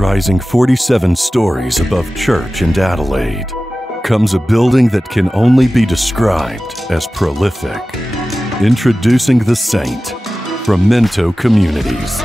Rising 47 stories above church and Adelaide comes a building that can only be described as prolific. Introducing The Saint from Minto Communities.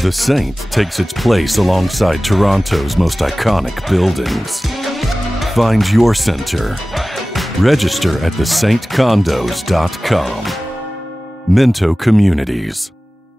The Saint takes its place alongside Toronto's most iconic buildings. Find your center. Register at thesaintcondos.com. Minto Communities.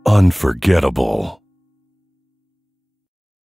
Unforgettable.